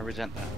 I resent that.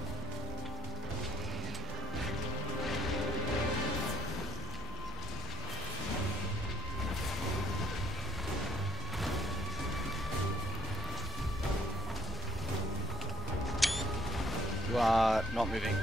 You are not moving.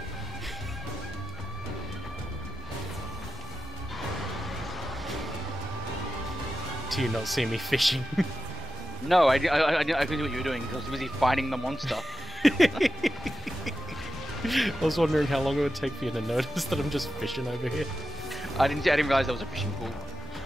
Do you not see me fishing? No, I, I, I, I couldn't see what you were doing because I was busy finding the monster. I was wondering how long it would take for you to notice that I'm just fishing over here. I didn't, I didn't realize that was a fishing pool.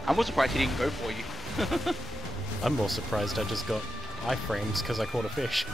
I'm more surprised he didn't go for you. I'm more surprised I just got iframes because I caught a fish.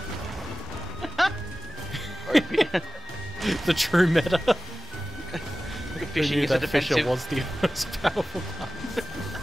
the true meta. I Fishing knew is a that fisher was the most powerful class.